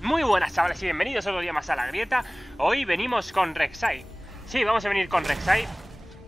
Muy buenas chavales y bienvenidos otro día más a la grieta. Hoy venimos con Rek'Sai Sí, vamos a venir con Rek'Sai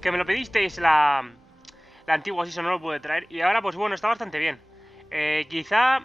Que me lo pedisteis la, la antigua season, no lo pude traer Y ahora pues bueno, está bastante bien. Eh, Quizá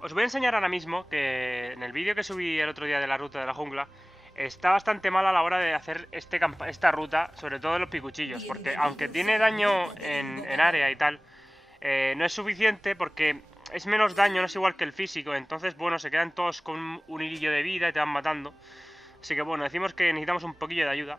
os voy a enseñar ahora mismo Que en el vídeo que subí el otro día de la ruta de la jungla Está bastante mal a la hora de hacer este esta ruta Sobre todo los picuchillos Porque aunque tiene daño en, en área y tal eh, No es suficiente porque es menos daño, no es igual que el físico. Entonces, bueno, se quedan todos con un hilillo de vida y te van matando. Así que bueno, decimos que necesitamos un poquillo de ayuda.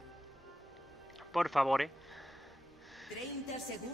Por favor, eh.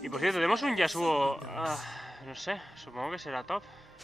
Y por cierto, tenemos un Yasuo... Ah, no sé, supongo que será top.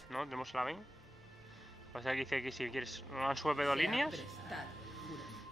¿No? Tenemos la main. O sea, que dice que si quieres una sube dos líneas.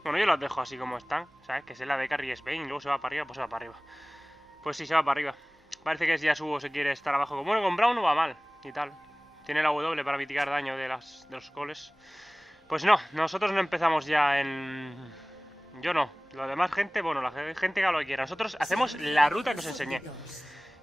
Bueno, yo las dejo así como están, ¿sabes? Que es la de Carry Spain y luego se va para arriba, pues se va para arriba. Pues sí, se va para arriba. Parece que es Yasuo se quiere estar abajo. Bueno, con Brown no va mal y tal. Tiene la W para mitigar daño de, las, de los goles. Pues no, nosotros no empezamos ya en... Yo no. Lo demás gente, bueno, la gente que lo quiera. Nosotros hacemos la ruta que os enseñé.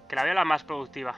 Que la veo la más productiva.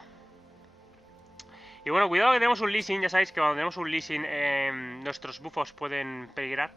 Y bueno, cuidado que tenemos un leasing. Ya sabéis que cuando tenemos un leasing eh, nuestros bufos pueden peligrar.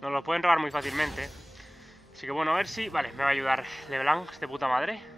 Nos lo pueden robar muy fácilmente. Así que bueno, a ver si... Vale, me va a ayudar LeBlanc, de puta madre.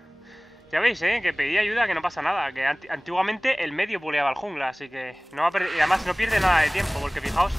Ya veis, ¿eh? Que pedí ayuda, que no pasa nada. Que antiguamente el medio puleaba al jungla, así que... Y además no pierde nada de tiempo, porque fijaos...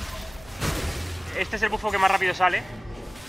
Este es el bufo que más rápido sale.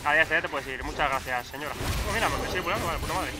Ah, ya está, ya te puedes ir. Muchas gracias, señora. Oh, mira, me sigue puleando, vale, puta madre.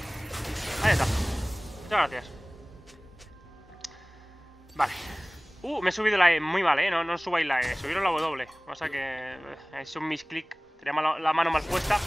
Ahí está. Muchas gracias. Vale. Uh, me he subido la E muy mal, ¿eh? No, no subáis la E, subieron la W. O sea que... Eh, es un misclick. Tenía la mano mal puesta.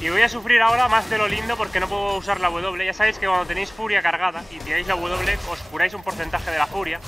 Y voy a sufrir ahora más de lo lindo porque no puedo usar la W. Ya sabéis que cuando tenéis furia cargada y tiráis la W, os curáis un porcentaje de la furia.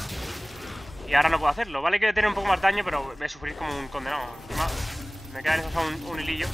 Y ahora no puedo hacerlo. Vale que tener un poco más daño, pero voy a sufrir como un condenado. me queda en eso un, un hilillo.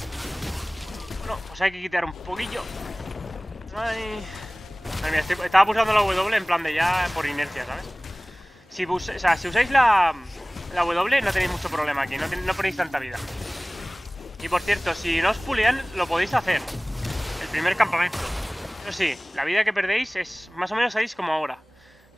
Bueno, pues hay que quitar un poquillo. Ay. mira, estaba pulsando la W en plan de ya por inercia, ¿sabes? Si usáis la, la W no tenéis mucho problema aquí, no, no ponéis tanta vida. Y por cierto, si no os pulean, lo podéis hacer. El primer campamento. Eso sí, la vida que perdéis es más o menos ahí como ahora.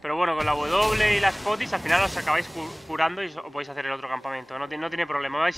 Pero bueno, con la W y las potis al final os acabáis curando y os podéis hacer el otro campamento. No, tiene problema. Vais,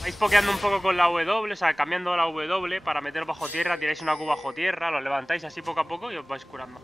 vais pokeando un poco con la W, o sea, cambiando la W para meteros bajo tierra, tiráis una Q bajo tierra, lo levantáis así poco a poco y os vais curando.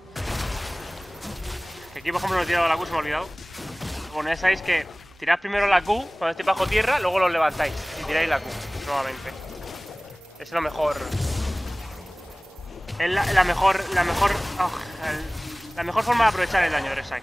Que aquí, por ejemplo, no he tirado la Q, se me ha olvidado. Bueno, ya sabéis que tirad primero la Q cuando estéis bajo tierra, luego lo levantáis y tiráis la Q nuevamente. Es lo mejor. Es la, mejor. La mejor. Oh, la mejor forma de aprovechar el daño de Resai.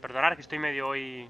Perdonad que estoy medio hoy.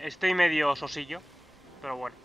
Estoy medio sosillo. Pero bueno.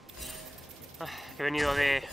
Ah, he venido de.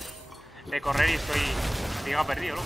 De correr y estoy. Diga perdido, ¿no?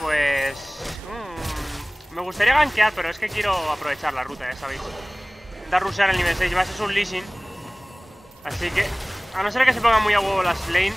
Pues. Mm, me gustaría gankear, pero es que quiero aprovechar la ruta, ya sabéis intentar rushear el nivel 6. Va a ser un leasing. Así que, a no ser que se pongan muy a huevo las, lane,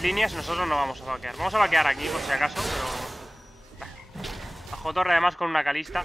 líneas, nosotros no vamos a vaquear. Vamos a vaquear aquí, por si acaso, pero... Bajo torre, además, con una Calista.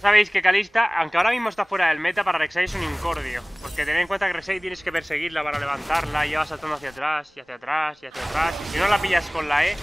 Sabéis que Calista, aunque ahora mismo está fuera del meta, para Rek'Sai es un incordio. Porque tened en cuenta que Rek'Sai tienes que perseguirla para levantarla y va saltando hacia atrás, y hacia atrás, y hacia atrás. Y si no la pillas con la E,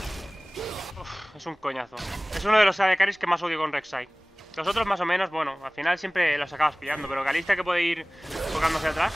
es un coñazo. Es uno de los AD que más odio con Rek'Sai. Los otros más o menos, bueno, al final siempre los acabas pillando, pero Calista que puede ir tocando hacia atrás.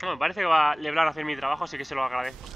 Bueno, parece que va a Leblanc a hacer mi trabajo, así que se lo agradezco.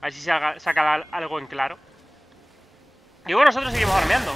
A ver si saca algo en claro. Y bueno, nosotros seguimos armeando.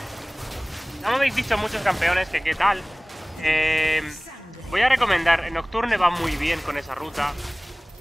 Ya me habéis dicho muchos campeones que qué tal. Eh, voy a recomendar, Nocturne va muy bien con esa ruta.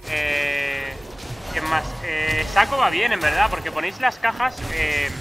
Eh, ¿Qué más? Eh, Saco va bien, en verdad, porque ponéis las cajas... Eh,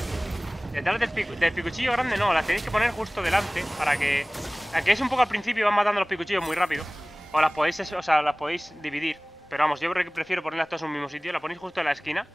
Detrás del, picuchillo grande no, las tenéis que poner justo delante para que... Aquí es un poco al principio van matando los picuchillos muy rápido. O las podéis, o sea, las podéis dividir. Pero vamos, yo prefiero ponerlas todas en un mismo sitio. La ponéis justo en la esquina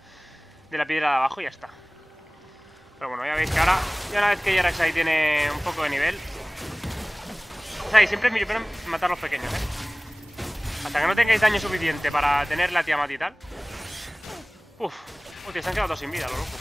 de la piedra de abajo y ya está. Pero bueno, ya veis que ahora, ya una vez que Yarax ahí tiene un poco de nivel... O sea, y siempre es mi matar los pequeños, ¿eh? Hasta que no tengáis daño suficiente para tener la tía y tal. Uf, hostia, se han quedado todos sin vida, lo loco.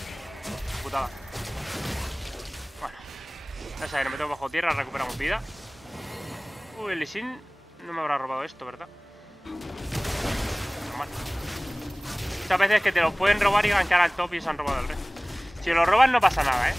Putada. Vamos a ver, me meto bajo tierra, recuperamos vida. Uy, el Lisin no me habrá robado esto, ¿verdad? Normal. Muchas veces que te lo pueden robar y ganchar al top y se han robado el resto. Si lo roban no pasa nada, ¿eh?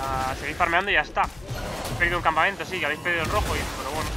A seguir farmeando y ya está. He perdido un campamento, sí, que habéis perdido el rojo, y, pero bueno.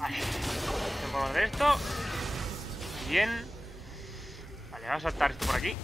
Vale. Podemos hacer esto. Bien. Vale, vamos a saltar esto por aquí.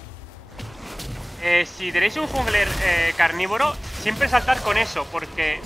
Eh, si tenéis un jungler eh, carnívoro, siempre saltar con eso, porque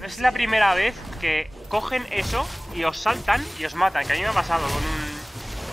es la primera vez que cogen eso y os saltan y os matan, que a mí me ha pasado con un...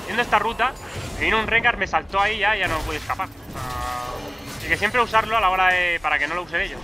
Yendo esta ruta, me vino un Rengar, me saltó ahí ya, ya no pude escapar. Uh, y que siempre usarlo a la hora de... para que no lo usen ellos.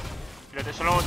Pero solo...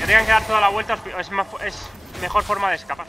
Que tengan que dar toda la vuelta es, es mejor forma de escapar.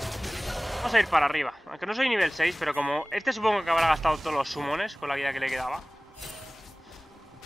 Vamos a ir para arriba. Aunque no soy nivel 6, pero como... Este supongo que habrá gastado todos los sumones con la vida que le quedaba.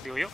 Digo yo.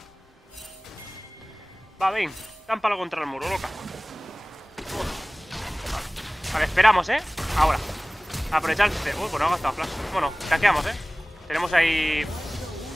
Va, ven. Támpalo contra el muro, loca. Vale. esperamos, ¿eh? Ahora. Aprovechar este... Uy, pues no ha gastado flash. Bueno, caqueamos, ¿eh? Tenemos ahí...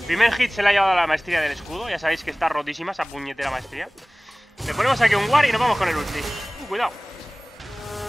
Primer hit se le ha llevado a la maestría del escudo. Ya sabéis que está rotísima esa puñetera maestría. Le ponemos aquí un war y nos vamos con el ulti. Uh, cuidado.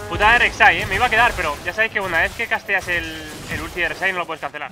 Puta de Rek'Sai, ¿eh? Me iba a quedar, pero ya sabéis que una vez que casteas el, el ulti de Rek'Sai no lo puedes cancelar.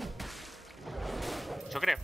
Yo creo.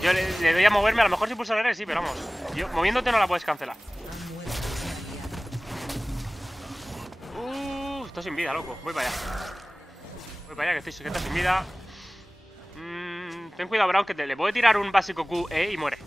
Yo le, doy a moverme, a lo mejor si pulso el R sí, pero vamos. Moviéndote no la puedes cancelar. Uh, estoy sin vida, loco. Voy para allá. Voy para allá, que estoy, sin vida. Mm, ten cuidado, Brown, que te, le puede tirar un básico Q, E y muere.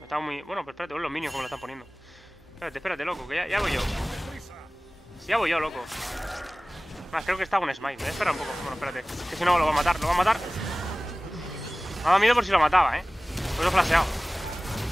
Está muy... Bueno, pues espérate, los minions como lo están poniendo. Espérate, espérate, loco, que ya, ya voy yo. Ya voy yo, loco. Más, creo que está un smite. ¿eh? Espera un poco. Bueno, espérate. Que si no lo va a matar, lo va a matar. Dado miedo por si lo mataba, ¿eh? Lo he flasheado.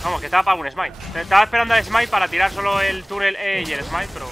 Vamos, que estaba para un smite. Estaba esperando al smite para tirar solo el túnel E y el smite, pero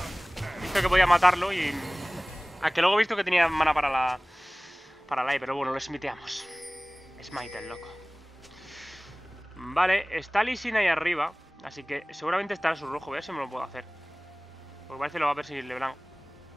he visto que podía matarlo y... A que luego he visto que tenía mana para la... Para la E, pero bueno, lo smiteamos. Smite el loco. Vale, está Lee ahí arriba. Así que seguramente estará su rojo. Voy a ver si me lo puedo hacer. Porque parece que lo va a perseguir LeBlanc.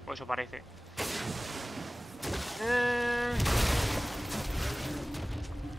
O eso parece. Eh...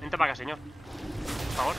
Vente para acá, señor. Por favor.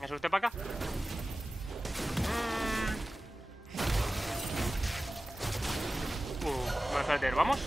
¿Me usted para acá? Mm. Uh, bueno, espérate, ¿vamos?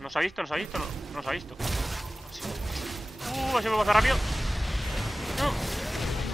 ¿Nos ha visto? ¿Nos ha visto? No, nos ha visto. Uh, así me pasa rápido. No.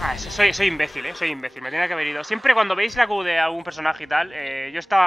Ah, soy, soy imbécil, eh, soy imbécil, me tenía que haber ido Siempre cuando veis la Q de algún personaje y tal eh, Yo estaba,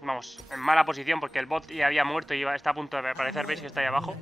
vamos, en mala posición Porque el bot ya había muerto y está a punto de aparecer Veis que está ahí abajo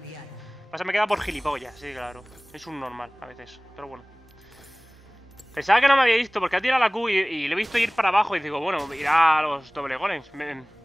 Pasa, me queda por gilipollas, sí, claro Es un normal, a veces, pero bueno Pensaba que no me había visto porque ha tirado la Q y, y lo he visto ir para abajo Y digo, bueno, irá a los doble golems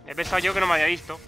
He pensado yo que no me había visto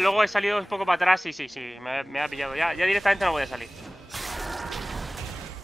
Luego he salido un poco para atrás y sí, sí, me, me ha pillado ya, ya directamente no voy a salir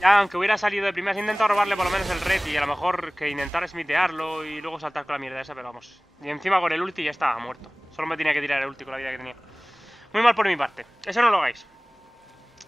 ya, aunque hubiera salido de primeras, he intentado robarle por lo menos el red y a lo mejor que intentar smitearlo y luego saltar con la mierda esa, pero vamos. Y encima con el ulti ya estaba muerto. Solo me tenía que tirar el ulti con la vida que tenía. Muy mal por mi parte. Eso no lo hagáis.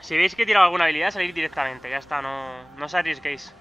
Si veis que he tirado alguna habilidad, salir directamente. Ya está, no, no os arriesguéis.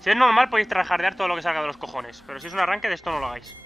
Si es normal, podéis trajardear todo lo que salga de los cojones. Pero si es un arranque, de esto no lo hagáis.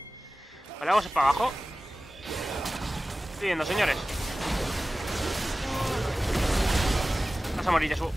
Vale, vamos para abajo. Estoy viendo, señores. Vas a morir, Yasuo.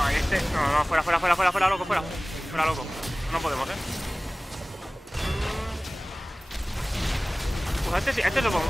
Ay, este. No, no, fuera, fuera, fuera, fuera, fuera, loco, fuera. Fuera, loco. No podemos, eh. Pues a este sí, a este lo pongo.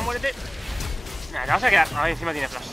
No, muérete. Mira, te a quedar. Ay, encima tiene flash.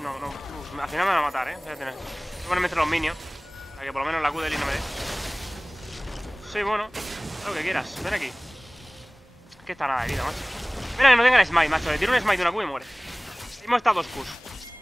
no, no. al final me van a matar, eh. Voy a tener. Voy a ponerme entre los minions. Para que por lo menos la Q de no me dé. Sí, bueno. Lo que quieras. Ven aquí. Que está nada de vida, macho. Mira que no tenga el smite, macho. Le tiro un smite de una Q y muere. Hemos estado dos Qs.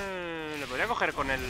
Eh, le podría coger con el...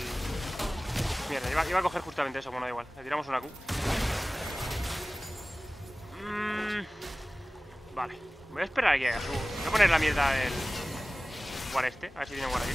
Mierda, iba, a coger justamente eso. Bueno, da igual. Le tiramos una Q. Mm, vale. Voy a esperar a que haga su... Voy a poner la mierda del... Guard este. A ver si tiene guard aquí.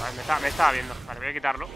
Vale, me, está, me estaba viendo. Vale, voy a quitarlo.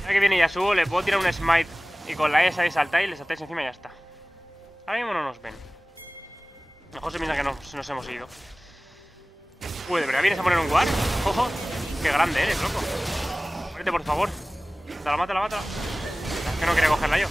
Ahora que viene Yasuo, le puedo tirar un smite y con la E ahí saltáis, le saltáis encima y ya está. Ahora mismo no nos ven. Mejor se piensa que nos, nos hemos ido. Uy, ¿de verdad vienes a poner un guard? ¡Ojo! ¡Qué grande eres, loco! Muérete, por favor. Mátala, mátala, mátala. Es que no quería cogerla yo.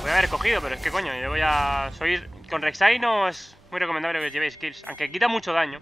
Voy a haber cogido, pero es que coño, yo voy a... Soy... Con Rek'Sai no es muy recomendable que llevéis kills. Aunque quita mucho daño.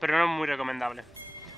Pero no es muy recomendable.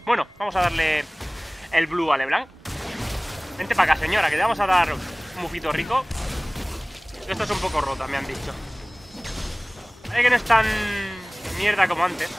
Bueno, vamos a darle el blue a LeBlanc. Vente para acá, señora, que te vamos a dar un mufito rico. Esto es un poco rota, me han dicho. Parece que no es tan mierda como antes.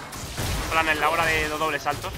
plana en la hora de los dobles saltos.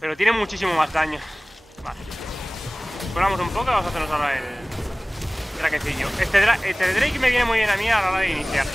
Pero tiene muchísimo más daño. Vale. Exploramos un poco, vamos a hacernos ahora el traquecillo. Este, este Drake me viene muy bien a mí a la hora de iniciar.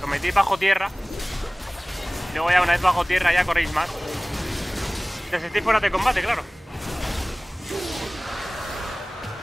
Lo metí bajo tierra. Luego ya una vez bajo tierra ya corréis más. Te sentís fuera de combate, claro. De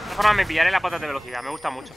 esta forma me pillaré la pata de velocidad, me gusta mucho.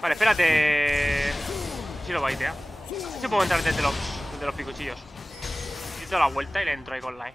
Vale, espérate. Si lo baitea. Si puedo entrar desde los, desde los picuchillos. Toda la vuelta y le entro ahí con la E.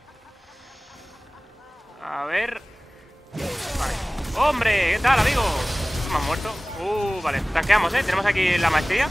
A ver. Vale. ¡Hombre! ¿Qué tal, amigo? ¿Me han muerto? Uh, vale. Tanqueamos, ¿eh? Tenemos aquí la maestría.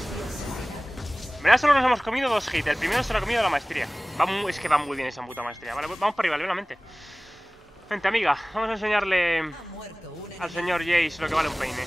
Verdad solo nos hemos comido dos hits. El primero se lo ha comido la maestría. Es que va muy bien esa puta maestría. Vale, vamos para arriba, libremente. Gente amiga, vamos a enseñarle al señor Jace lo que vale un peine.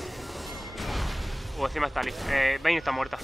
Uh, encima está Lee. Eh, Bane está muerta.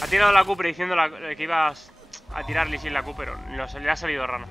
Ha tirado la Q diciendo que ibas a tirar sin la Q, pero le ha salido rana.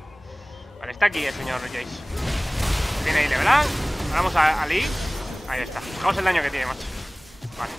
Vale, está aquí el señor Jace. Tiene ahí level Vamos a, a Lee. Ahí está. Fijaos el daño que tiene, macho. Vale.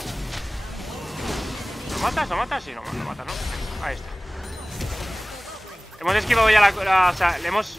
¿Lo matas? ¿Lo matas? Sí, lo matas, ¿no? Ahí está. Hemos esquivado ya la, O sea, le hemos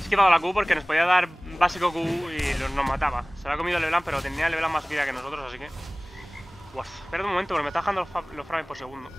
esquivado la Q porque nos podía dar básico Q y nos mataba. Se lo ha comido Leblanc, pero tenía Leblanc más vida que nosotros, así que... Uf, espera un momento, porque me está dejando los, frames por segundo.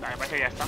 Vale, parece que ya está.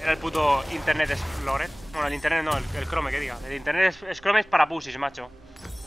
Era el puto Internet Explorer. Bueno, el Internet no, el, Chrome, que diga. El Internet es, Chrome es para pusis, macho.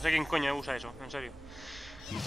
Sé quién coño usa eso, en serio.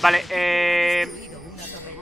Vale, eh...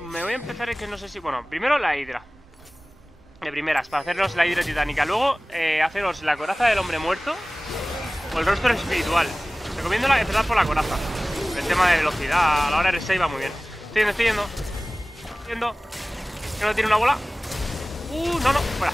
Me voy a empezar es que no sé si... Bueno, primero la hidra de primeras, para hacernos la hidra titánica. Luego, eh, haceros la coraza del hombre muerto o el rostro espiritual. Recomiendo la, empezar por la coraza. El tema de velocidad, a la hora de reset va muy bien. Estoy yendo, estoy yendo. Estoy yendo. ¿Que no tiene una bola? Uh, no, no, fuera.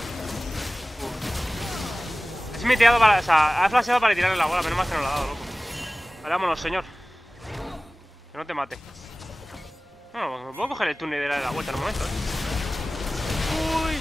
Uh. Es miteado para. O sea, ha flasheado para tirarle la bola, pero más que no la ha dado, loco. Vámonos, señor. Que no te mate. Bueno, puedo coger el túnel de la, de la vuelta en un momento, eh. Uy,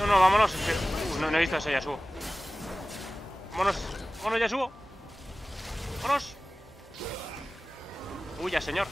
no, no, vámonos. Uh, no, no, he visto ese Yasuo. Vámonos. Vámonos, Yasuo. Vámonos. Uy, ya, señor.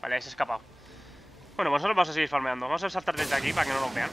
Vale, se ha escapado. Bueno, pues nosotros vamos a seguir farmeando. Vamos a saltar desde aquí para que no nos vean.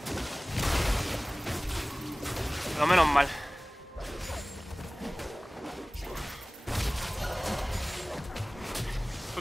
Lo menos mal.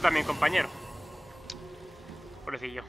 También, compañero. Pobrecillo.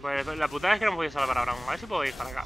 Pues la putada es que no me podía salvar ahora. A ver si puedo ir para acá.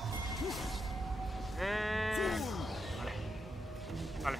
Eh... Vale. Vale.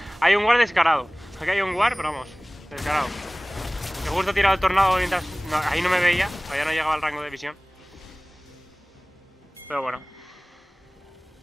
hay un guard descarado. Aquí hay un guard, pero vamos. Descarado. Me gusta tirar el tornado mientras... ahí no me veía. Todavía no llegaba al rango de visión. Pero bueno.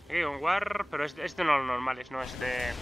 Aquí hay un guard, pero este, este no es normal, no es de...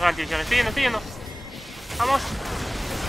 No. Estoy yendo, estoy yendo. Vamos.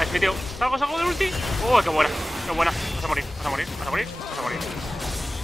Es tío. ¿Salgo, salgo del ulti? ¡Oh, qué buena! ¡Qué buena! Vas a morir, vas a morir, vas a morir, vas a morir.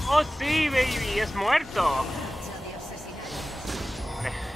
¡Oh, sí, baby! ¡Es muerto!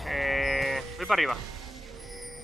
Eh, voy para arriba.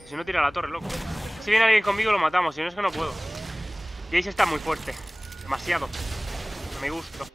Si no tira la torre, loco. Si viene alguien conmigo lo matamos, si no es que no puedo. Jace está muy fuerte. Demasiado. A mi gusto.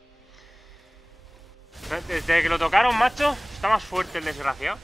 Desde que lo tocaron, macho, está más fuerte el desgraciado.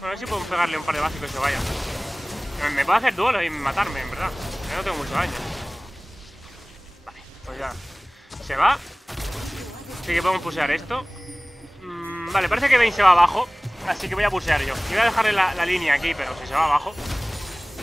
Bueno, a ver si puedo pegarle un par de básicos y se vaya. Me puede hacer duelo y matarme, en verdad. No tengo mucho daño. Vale, pues ya. Se va. Así que podemos pusear esto. Mm, vale, parece que Bane se va abajo. Así que voy a pusear yo. Iba a dejarle la, línea aquí, pero si se va abajo.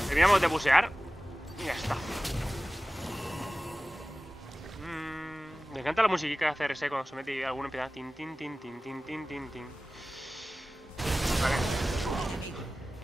Terminamos de pusear. Y ya está. Mm, me encanta la musiquita de hace RC cuando se mete y alguno empieza. Tin, tin, tin, tin, tin, tin, tin, tin. Vale.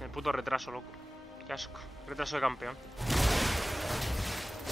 El puto retraso, loco. Qué asco Retraso de campeón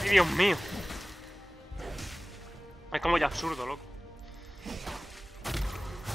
¡Ay, Dios mío! Es como ya absurdo, loco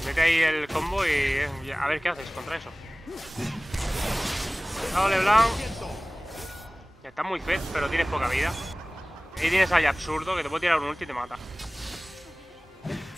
Mete ahí el combo y, a ver qué haces contra eso. Cuidado, LeBlanc. Ya está muy fed, pero tienes poca vida. Ahí tienes ahí absurdo que te puede tirar un ulti y te mata.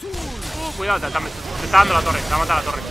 Uh, cuidado, te, está dando la torre, te va a matar la torre.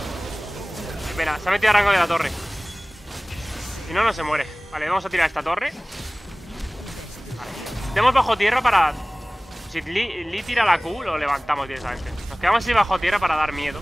Espera, se ha metido a rango de la torre. Si no, no se muere. Vale, vamos a tirar esta torre. Vale. Tenemos bajo tierra para si Lee, tira la Q, lo levantamos directamente. Nos quedamos así bajo tierra para dar miedo.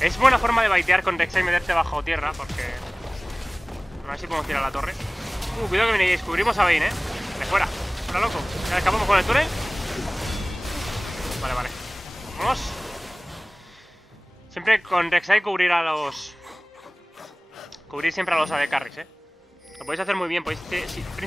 Es buena forma de baitear con Rek'Sai y meterte bajo tierra, porque... A ver si podemos tirar la torre. Uh, cuidado que descubrimos a Bane, ¿eh? De fuera. Fuera, loco. Ya escapamos con el túnel. Vale, vale. Vamos. Siempre con Rek'Sai cubrir a los... Cubrir siempre a los AD carries, eh. Lo podéis hacer muy bien. Podéis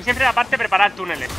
siempre aparte preparar túneles.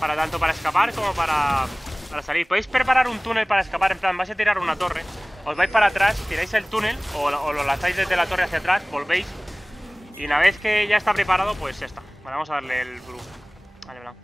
Para tanto para escapar como para, para salir. Podéis preparar un túnel para escapar. En plan, vais a tirar una torre. Os vais para atrás, tiráis el túnel o, lo lanzáis desde la torre hacia atrás, volvéis. Y una vez que ya está preparado, pues ya está. Vale, vamos a darle el blue. Vale, blanco.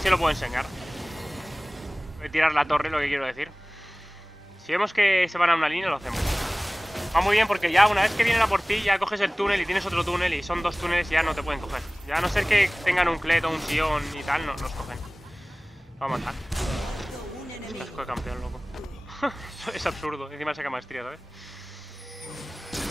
Si lo puedo enseñar. Voy a tirar la torre, lo que quiero decir. Si vemos que se van a una línea, lo hacemos. Va muy bien porque ya una vez que vienen a por ti, ya coges el túnel y tienes otro túnel y son dos túneles y ya no te pueden coger. Ya a no ser que tengan un Cleto, un Sion y tal, no nos cogen. Vamos a matar. De campeón, loco. es absurdo. Encima saca maestría, ¿sabes?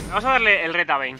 Vamos a darle el ret a Bane.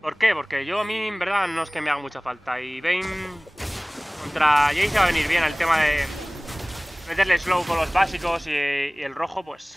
¿Por qué? Porque yo a mí, en verdad, no es que me haga mucha falta. Y Bane contra Jace va a venir bien el tema de meterle slow con los básicos y el rojo, pues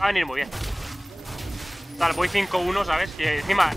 va a venir muy bien. Tal, voy 5-1, ¿sabes? Y encima,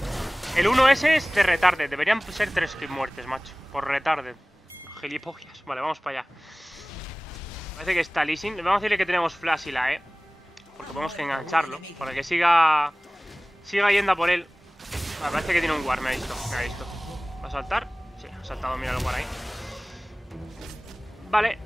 el 1S es de retarde. Deberían ser 3 muertes, macho. Por retarde. Gilipollas. Vale, vamos para allá. Parece que está leasing. Vamos a decirle que tenemos flash y la E. Porque tenemos que engancharlo. Para que siga... Siga yendo por él. Vale, parece que tiene un guard, me ha visto. Me ha visto. ¿Va a saltar? Sí, ha saltado, míralo por ahí. Vale.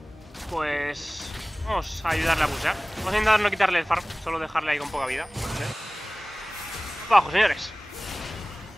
Pues... Vamos a ayudarle a bucear. Vamos a intentar no quitarle el farm. Solo dejarle ahí con poca vida. Bajo, señores.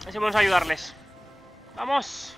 A ver si podemos ayudarles. ¡Vamos!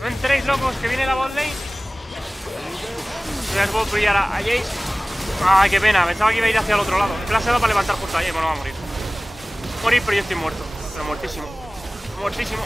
No entréis, locos, que viene la bot lane. Les pillar a, a Jace. Ay, qué pena. Pensaba que iba a ir hacia el otro lado. El va para levantar justo ahí. Bueno, va a morir. morir, pero yo estoy muerto. Pero muertísimo. Muertísimo.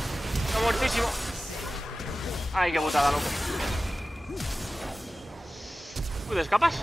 muertísimo. Ay, qué putada, loco. Uy, ¿te escapas?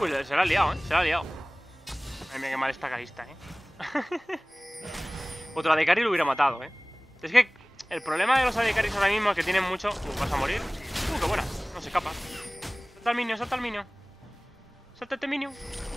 Uy, se la ha liado, ¿eh? Se la ha liado. Ay, mira qué mal está Calista, ¿eh? Otro Adekari lo hubiera matado, ¿eh? Es que el problema de los Adekaris ahora mismo es que tienen mucho... Uh, vas a morir. Uh, qué buena. No se escapa. Salta al minio, salta al minio. Salta este minio.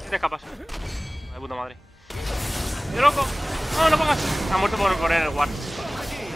Y te escapas. De puta madre. ¡De loco! ¡No, no pongas! Ha muerto por poner el ward.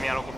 Mira, loco.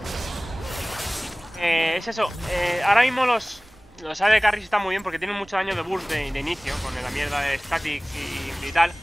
Eh, es eso. Eh, ahora mismo los... Los AD carries están muy bien porque tienen mucho daño de burst de, inicio Con la mierda de static y, y tal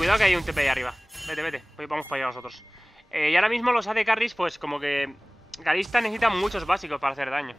Cuidado que hay un TP ahí arriba. Vete, vete. Vamos para allá nosotros. Eh, y ahora mismo los AD carries, pues como que... Galista necesita muchos básicos para hacer daño.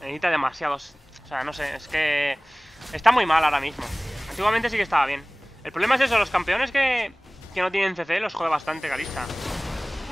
Necesita demasiados. O sea, no sé, es que... Está muy mal ahora mismo. Antiguamente sí que estaba bien. El problema es eso, los campeones que, que no tienen CC los jode bastante Galista.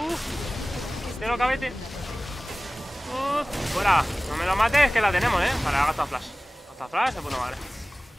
Uf. De lo cabete. Uf. Fuera. No me lo mates, que la tenemos, ¿eh? Vale, ha gastado flash. Gastado flash, de puta madre.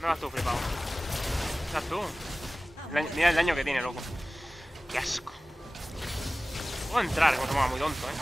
No vas tú, flipado. Estás tú. Mira el daño que tiene, loco. Qué asco. Puedo entrar, como se muy tonto, eh.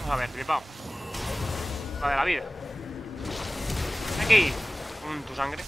Vamos a ver, flipado. La de la vida. Aquí. Tu sangre.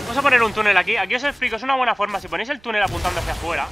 Vamos a poner un túnel aquí. Aquí os explico, es una buena forma. Si ponéis el túnel apuntando hacia afuera,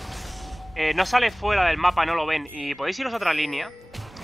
eh, no sale fuera del mapa, no lo ven. Y podéis iros a otra línea.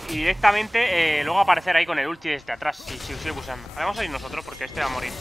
Y directamente eh, luego aparecer ahí con el ulti desde atrás. Si, si sigue usando. Ahora vamos a ir nosotros porque este va a morir.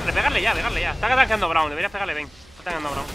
Vale, pegarle ya, pegarle ya. Está atacando Brown, deberías pegarle, ven. Está atacando Brown.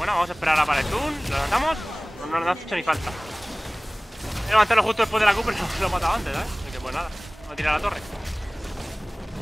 Bueno, vamos a esperar a para el Toon. Lo levantamos. No, no, no ha hecho ni falta. Voy a levantarlo justo después de la Q, pero lo he matado antes, ¿sabes? Así que pues nada. Vamos a tirar la torre.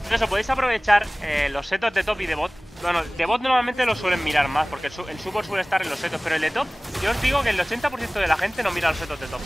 Por eso, podéis aprovechar eh, los setos de top y de bot. Bueno, de bot normalmente lo suelen mirar más, porque el, support suele estar en los setos, pero el de top, yo os digo que el 80% de la gente no mira los setos de top.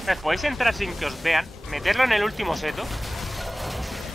Entonces, podéis entrar sin que os vean, meterlo en el último seto,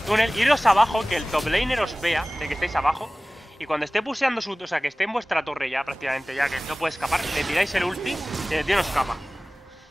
túnel, iros abajo, que el top laner os vea de que estáis abajo. Y cuando esté puseando su... O sea, que esté en vuestra torre ya prácticamente, ya que no puede escapar, le tiráis el ulti y el tío no escapa.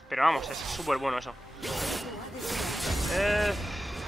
Pero vamos, es súper bueno eso. Eh,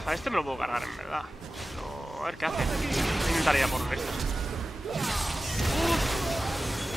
a este me lo puedo cargar, en verdad. a ver qué hace. Intentaría por estos.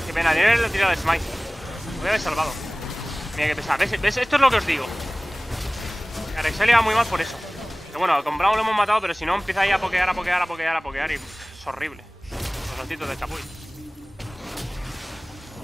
Qué pena, tiene haberle tirado el smite. Voy a haber salvado. Mira que pesar. ¿Ves? Esto es lo que os digo. A le va muy mal por eso. Que bueno, con Brown lo hemos matado, pero si no empieza ahí a pokear, a pokear, a pokear, a pokear y es horrible. Los saltitos de chapuy.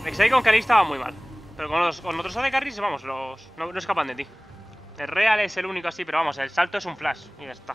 Rek'Sai con Kalista va muy mal. Pero con, los, con otros AD carries, vamos, los, no, escapan de ti. El Real es el único así, pero vamos, el salto es un flash. Y ya está.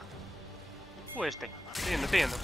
Uy, este. Estoy yendo, estoy yendo.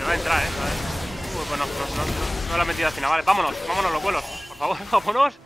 Se va a entrar, eh. pues no, no, no, no lo he metido al final. Vale, vámonos, vámonos los vuelos. Por favor, vámonos.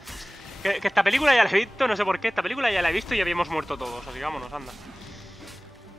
Que, esta película ya la he visto, no sé por qué. Esta película ya la he visto y habíamos muerto todos. Así que vámonos, anda.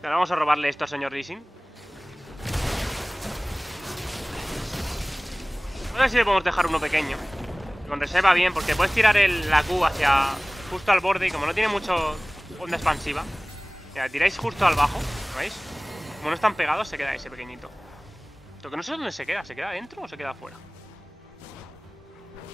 Ahora vamos a robarle esto al señor Rising. A ver si le podemos dejar uno pequeño. Con reserva bien, porque puedes tirar la Q hacia justo al borde y como no tiene mucho onda expansiva, ya, tiráis justo al bajo, ¿veis? Como no están pegados, se queda ese pequeñito. Lo que no sé dónde se queda, ¿se queda dentro o se queda afuera?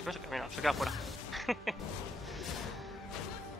No sé, mira, se queda afuera.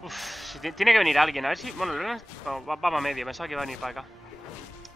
Uf, tiene que venir alguien, a ver si... Bueno, no, va, va a medio, pensaba que iba a venir para acá.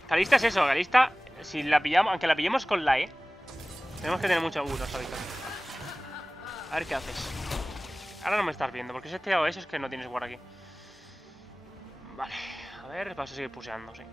Calista es eso, Calista, si la pillamos, aunque la pillemos con la E, tenemos que tener mucho agudo, ¿sabes? A ver qué haces. Ahora no me estás viendo, porque si has tirado eso es que no tienes guard aquí. Vale, a ver, vas a seguir puseando, sí.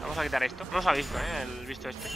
Vamos a quitar esto. No se ha visto, ¿eh? El visto este.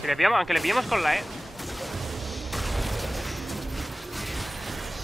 Si le pillamos, aunque le pillemos con la E.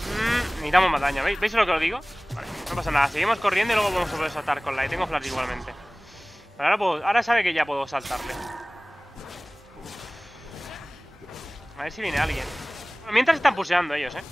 Mmm, necesitamos más daño, ¿veis? ¿Veis lo que os digo? Vale, no pasa nada. Seguimos corriendo y luego vamos a poder saltar con la E. Tengo flash igualmente. Ahora, puedo, ahora sabe que ya puedo saltarle. A ver si viene alguien. mientras están puseando ellos, ¿eh?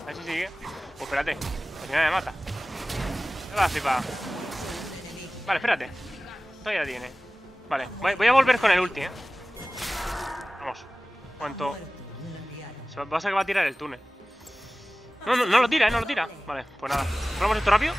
A ver si sigue. Pues espérate. Al final me mata. Me va a flipar. Vale, espérate. Todavía tiene. Vale, voy a volver con el ulti, ¿eh? Vamos. ¿Cuánto? Se pasa que va a tirar el túnel. No, no, no lo tira, ¿eh? No lo tira. Vale, pues nada. Compramos esto rápido.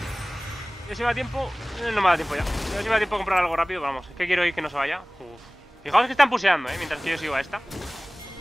Y si me da tiempo... Eh, no me da tiempo ya. Si me da tiempo a comprar algo rápido, vamos. Es que quiero ir que no se vaya. Uf. Fijaos que están puseando, ¿eh? Mientras que yo sigo a esta.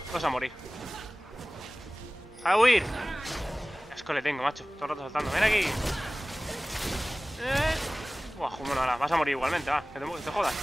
Vamos a morir. ¡A huir! Asco le tengo, macho. Todo el rato saltando. Ven aquí. Eh... Buah, bueno, nada. Vas a morir igualmente, va. Que te, te jodas.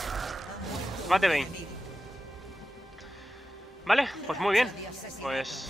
Mate Bane. Vale, pues muy bien. Pues...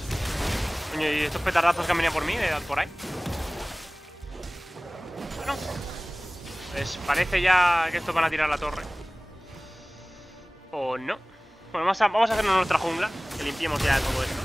Coño, y estos petardazos que han venido por mí, de por ahí. Bueno. Pues parece ya que estos van a tirar la torre. O no. Bueno, vamos a, vamos a hacernos nuestra jungla. Que limpiemos ya todo esto.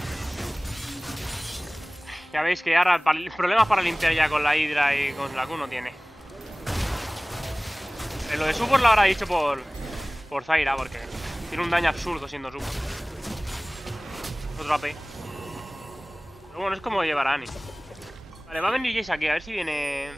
Ya veis que ahora problemas para limpiar ya con la Hydra y con la Q no tiene. Eh, lo de Support lo habrá dicho por, por Zaira, porque tiene un daño absurdo siendo Support. Otro AP. Pero bueno, es como llevar a Annie. Vale, va a venir Jace aquí, a ver si viene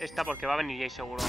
esta, porque va a venir Jace seguro.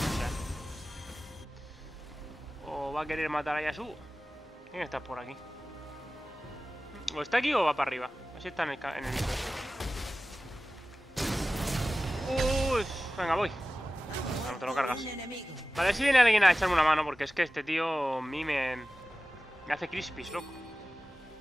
O va a querer matar a Yasuo. ¿Quién está por aquí? ¿O está aquí o va para arriba? A ver si está en el, en el Uy, venga, voy. No, te lo cargas. Vale, a ver si viene alguien a echarme una mano, porque es que este tío a mí me, me hace crispies, loco.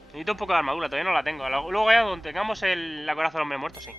Necesito un poco de armadura, todavía no la tengo. Luego ya donde tengamos el, la coraza del hombre muerto, sí.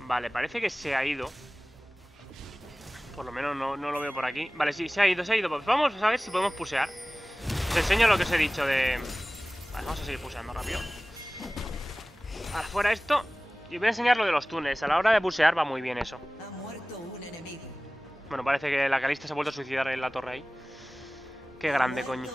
Vale, parece que se ha ido. Por lo menos no, no, lo veo por aquí. Vale, sí, se ha ido, se ha ido. Pues vamos a ver si podemos pusear. Os enseño lo que os he dicho de... Vale, vamos a seguir puseando rápido. Ahora, fuera esto. Y voy a enseñar lo de los túneles. A la hora de pusear va muy bien eso. Bueno, parece que la calista se ha vuelto a suicidar en la torre ahí. Qué grande, coño.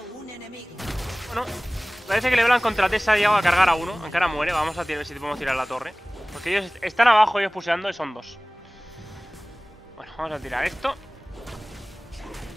Bueno, parece que le Leblanc contra Tessa ha llegado a cargar a uno. Aunque ahora muere. Vamos a ver si podemos tirar la torre. Porque ellos están abajo, ellos puseando y son dos. Bueno, vamos a tirar esto.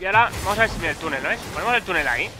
Y ahora vamos a ver si viene el túnel, ¿no es? Ponemos el túnel ahí.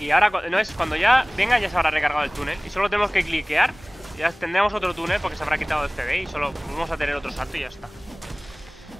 Y ahora, no es, cuando ya venga ya se habrá recargado el túnel. Y solo tenemos que cliquear. Ya tendremos otro túnel porque se habrá quitado el CD y solo vamos a tener otro salto y ya está.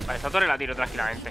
Vale, esta torre la tiro tranquilamente.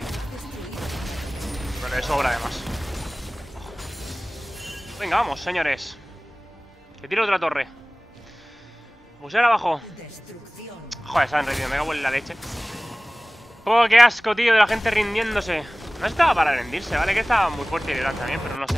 Pero de sobra además. Venga, vamos, señores. Que tiro otra torre. Museo abajo. Joder, se han rendido, me cago en la leche. Oh, qué asco, tío, de la gente rindiéndose. No estaba para rendirse, ¿vale? Que estaba muy fuerte y también, pero no sé.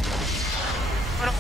Bueno,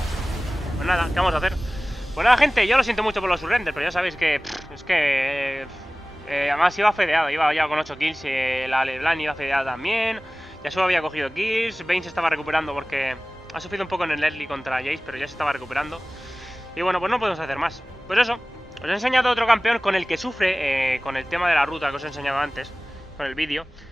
pues nada, ¿qué vamos a hacer? Pues nada, gente, yo lo siento mucho por los surrenders, pero ya sabéis que... es que... Eh, además iba fedeado, iba ya con 8 kills, eh, la LeBlanc iba fedeada también. Ya solo había cogido kills, Bane se estaba recuperando porque ha sufrido un poco en el early contra Jace, pero ya se estaba recuperando. Y bueno, pues no podemos hacer más. Pues eso, os he enseñado otro campeón con el que sufre, eh, con el tema de la ruta que os he enseñado antes, con el vídeo.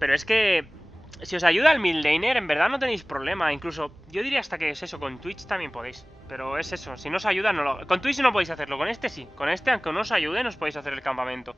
Pero es que si os ayuda el midlaner, en verdad no tenéis problema. Incluso, yo diría hasta que es eso, con Twitch también podéis. Pero es eso, si no os ayuda, no lo... Con Twitch no podéis hacerlo, con este sí. Con este, aunque no os ayude, no os podéis hacer el campamento.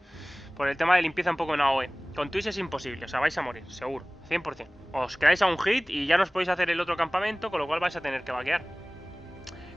Por el tema de limpieza un poco en AOE. Con Twitch es imposible, o sea, vais a morir, seguro. 100%. Os quedáis a un hit y ya no os podéis hacer el otro campamento, con lo cual vais a tener que vaquear.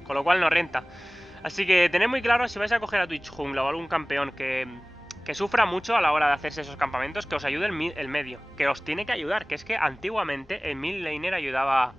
Con lo cual no renta. Así que tened muy claro si vais a coger a Twitch Jungla o algún campeón que, que sufra mucho a la hora de hacerse esos campamentos, que os ayude el, medio. Que os tiene que ayudar, que es que antiguamente el mid laner ayudaba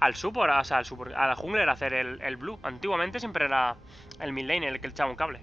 al support, o sea, al, jungler a hacer el, el blue. Antiguamente siempre era el mid laner el que echaba un cable.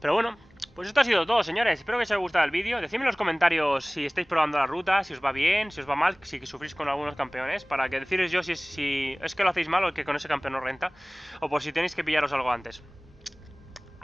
Pero bueno, pues esto ha sido todo, señores. Espero que os haya gustado el vídeo. Decidme en los comentarios si estáis probando la ruta, si os va bien, si os va mal, si sufrís con algunos campeones, para que deciros yo si, si es que lo hacéis mal o que con ese campeón no renta, o por si tenéis que pillaros algo antes.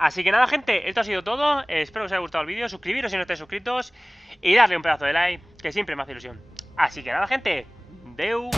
Así que nada, gente, esto ha sido todo. espero que os haya gustado el vídeo. Suscribiros si no estáis suscritos y darle un pedazo de like, que siempre me hace ilusión. Así que nada, gente, deu.